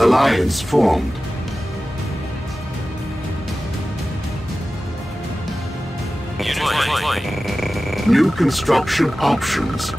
Alliance formed. New construction options.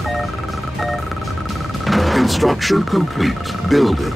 Construction complete. Building.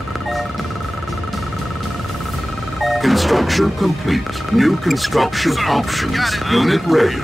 Construction complete. New construction Sir, options. Unit ready.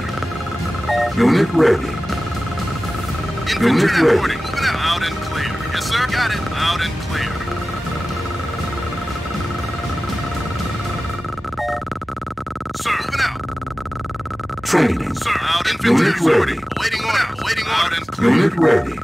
Unit ready. Unit ready. Training. Sir. Out. Infantry Unit reporting. ready. Awaiting order. Awaiting order. Out clear. Unit ready.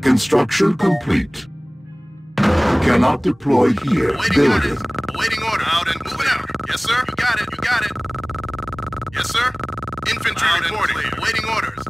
Construction complete. Cannot deploy here. Awaiting Building. orders. Awaiting order. Out and moving out. Yes, sir. You got it. You got it. Yes, sir. Infantry reporting. Waiting orders.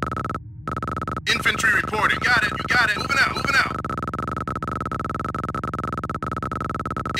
Infantry reporting. Got it. You got it. Moving out. Moving out.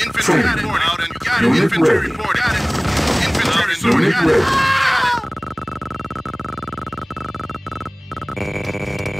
Infantry reporting. Out and you got it. Unit Infantry ready. reporting. Got it. Infantry reporting. Unit Got it. ready. Got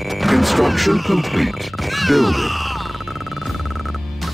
it. Construction complete. Building.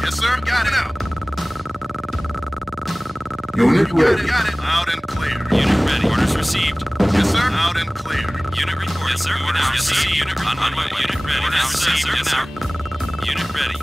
Yes, sir. Got it. Out. Unit Got it. ready. Got it. Out and clear. Unit ready. Orders received. Yes, sir. Out and clear. Unit reporting. Yes, sir. Orders received. Unit on my way. Unit ready. Orders received. Yes, sir. Unit ready.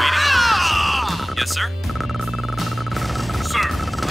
Waiting. Yes, sir.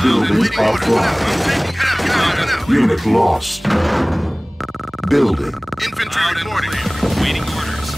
Building offline. I'm taking head out. Got it. Out. Unit lost. Building. Infantry reporting. Waiting orders.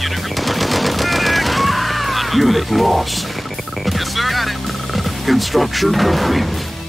Unit reporting. Unit lost. Yes, sir. Got it. Construction complete.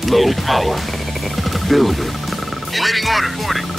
Low Unit power. Building. Waiting order. Reporting.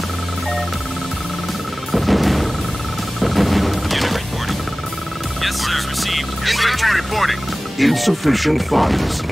Orders received. Infantry reporting. Insufficient funds.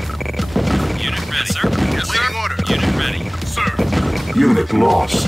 Unit ready. Sir. Yes, sir. Order. Unit ready. Sir. Unit lost.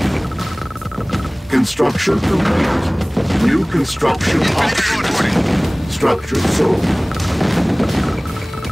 Construction complete. New construction Infantry options. Structure sold.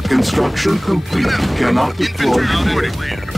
Construction complete. Cannot deploy Infantry reporting.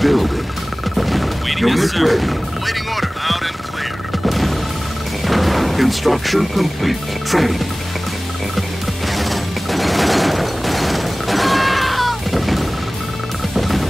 Building. Waiting, Unit ready. Awaiting Construction complete. Training.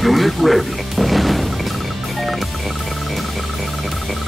Unit ready.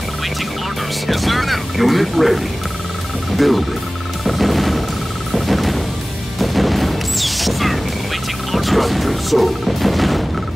Awaiting orders. Yes, sir. Now. Unit ready. Building. Sir. Awaiting orders. Structure sold.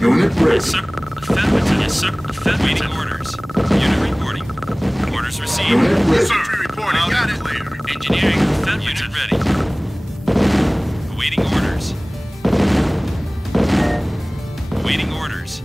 Unit Yes, ready. sir. Affirmative. Yes, sir. Affirmative. Waiting orders. Unit reporting. Orders received. Unit ready. Infantry Unit ready. Awaiting orders. Awaiting orders.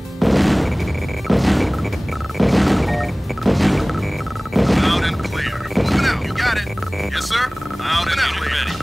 Out and clear. Moving out. You got it. Yes, sir. Out and Unit clear. ready.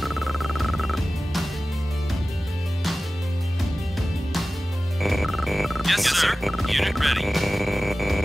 Yes, sir. Unit ready.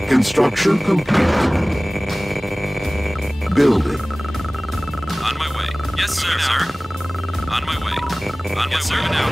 Construction complete. Building. On my way. Yes, sir. sir. On my way. On yes, my way now.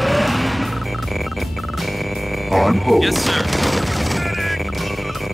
On hold. Yes, sir.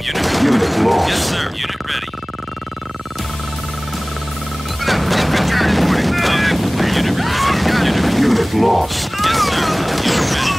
Unit. Unit lost. Yes, sir. Unit ready. Moving out. Infantry reporting. Out and clear. Unit ready. Unit ready. Unit lost. Yes, sir. Unit ready.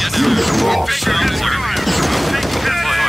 Yes, sir. Unit lost. Infantry reporting.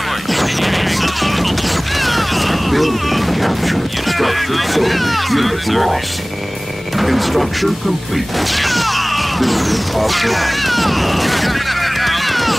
I'm taking head out. Building captured. Structure sold. Unit lost. Construction complete. Building offline.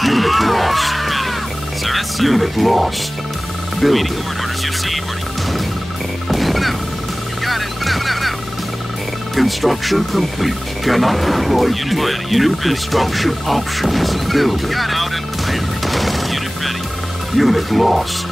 Unit lost. Sir. Yes, sir. Unit lost. Waiting Building. orders received. Moving out. You got it. Moving out. Moving out. Construction complete. Cannot deploy Unit ready, unit New ready. construction options. Building. Out and clear. Unit ready. Unit lost.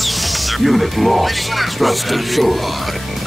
Sir. Unit lost. Structure sold.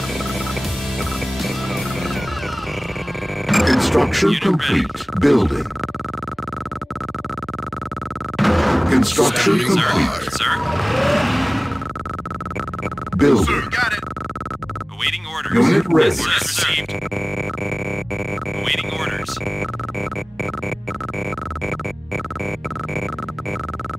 Construction complete. Building. Construction Sir. complete. Sir. Building. Sir. Got it. Awaiting orders. Unit ready. Yes, sir. Received. Awaiting orders.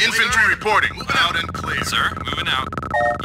Infantry reporting. Moving out and clear. Sir, moving out.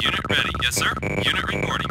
Unit ready. Yes, sir. Unit reporting.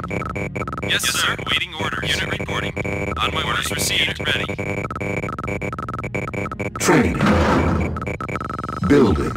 Yes, sir. Waiting orders. Unit reporting. Received. Unit ready. Training. Building.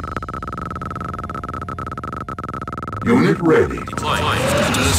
Unit ready. Deploy.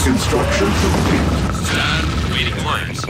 Construction complete. Stand Waiting orders.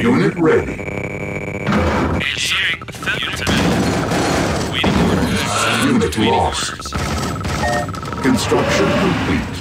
Unit ready. Engineering. Unit. Waiting orders. Unit Waiting lost. orders. Construction complete.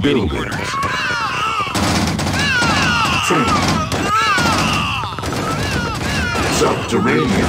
Building. Waiting orders. Subterranean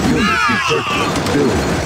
unit detected. Building.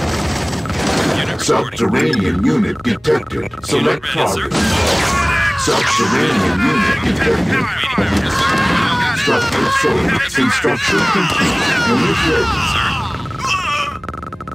Subterranean unit detected. Select Unit ready, sir. target. Subterranean unit detected. Structure sold. Construction complete. Unit ready.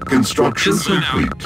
Construction complete.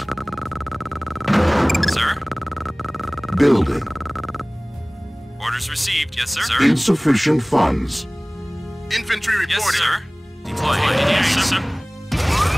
Sir. Building. Orders received. Yes, sir. Insufficient funds. Infantry Yes, reporting. sir. Deploy. Engineering. Yes, sir.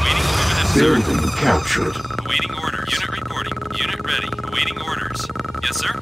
Waiting orders. Sir. Building captured. Awaiting orders. Unit reporting. Unit ready. Awaiting orders. Yes, sir.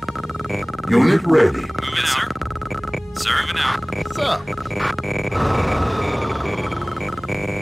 Unit ready. Moving out. Sir. Moving out.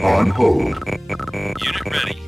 On hold. Unit ready.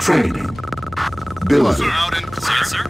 Training. Building. Out in Yes, sir.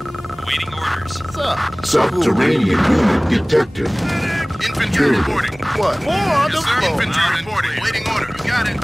Awaiting orders. Subterranean unit detected. infantry Building. reporting. What? More on the sir. floor. Infantry reporting. Waiting order. You got it.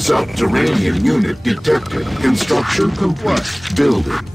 Subterranean unit detected. Construction complete. Building.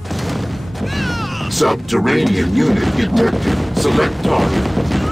Subterranean unit detected. Select target.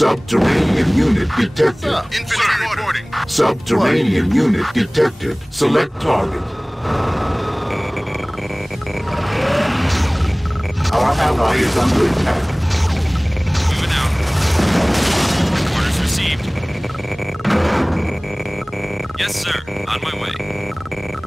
Subterranean unit detected. Infantry reporting. Subterranean unit detected. Select target. Our ally is under attack. Moving out. Orders received. Yes, sir. On my way.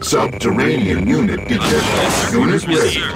Subterranean unit On my way, detected. sir. Unit yes, ready. sir.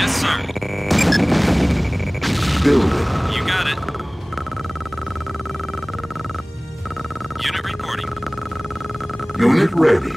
Yes, sir. Building. Unit ready.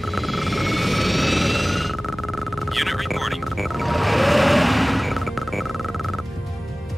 Unit reporting.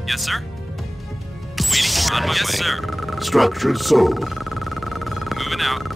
Yes, sir. Waiting for on my yes, way. sir. Structure sold. Moving out.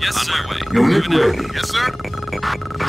Yes, on sir. my way. Unit Moving out. ready. Yes, sir.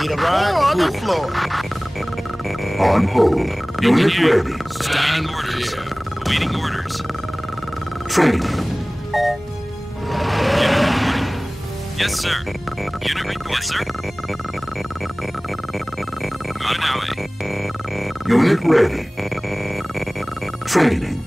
Need a ride? More on the floor. On hold. Unit Engineering. ready. Awaiting orders. Awaiting orders. Training. Yes, sir. Unit reporting. Yes, sir. Moving out. Way. Unit ready. Training.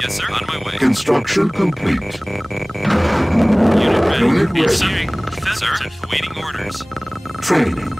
Yes, sir. On my way. Construction complete. Unit ready. Unit ready. Engineering. Sir. Awaiting orders. Training.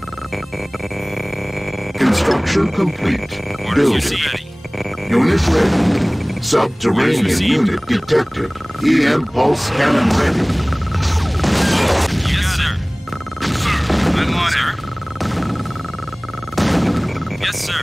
Construction complete. Orders Building. Ready. Unit ready. Subterranean unit detected. EM pulse cannon ready. Yes, sir.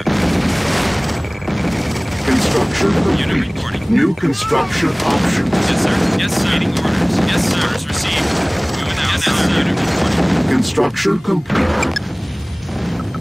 Construction Unit complete. reporting. New construction options. Yes, sir. Yes, sir. Awaiting orders. Yes, sir. Orders received. Moving out. Yes, sir. Unit reporting. Construction complete.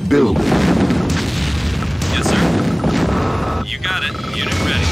Building. Yes, sir. You got it. Unit ready.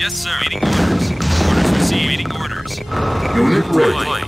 Yes, sir. Waiting orders. Orders received. Waiting orders. Unit ready.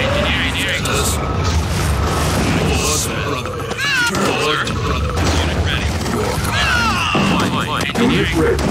Engineering. Engineering. Unit ready.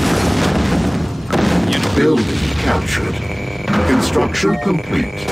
Unit Building captured. Construction complete.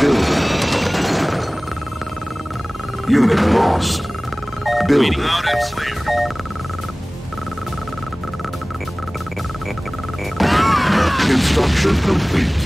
Building. Unit lost. Building. Out and clear. Construction complete.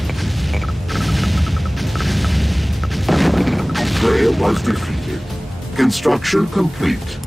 Grail was defeated. Construction complete.